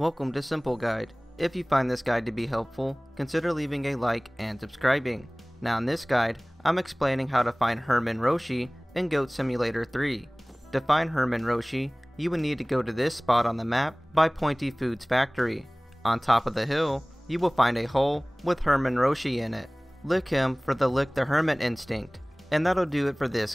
Welcome to Simple Guide. If you find this guide to be helpful, consider leaving a like and subscribing. Now in this guide, I'm explaining how to find Herman Roshi in Goat Simulator 3. To find Herman Roshi, you would need to go to this spot on the map by Pointy Foods Factory. On top of the hill, you will find a hole with Herman Roshi in it. Lick him for the lick the hermit instinct. And that'll do it for this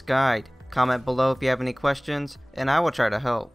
guide. Comment below if you have any questions, and I will try to help.